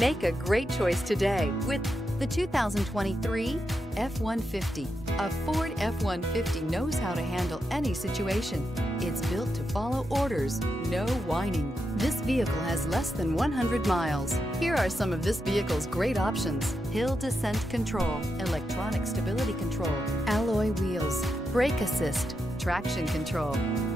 Make a great choice today with the 2023 F-150. A Ford F-150 knows how to handle any situation. It's built to follow orders, no whining. This vehicle has less than 100 miles. Here are some of this vehicle's great options. Hill descent control, electronic stability control, alloy wheels, brake assist, traction control,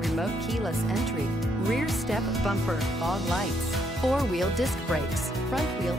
remote keyless entry, rear step bumper, fog lights, four-wheel disc brakes, front wheel.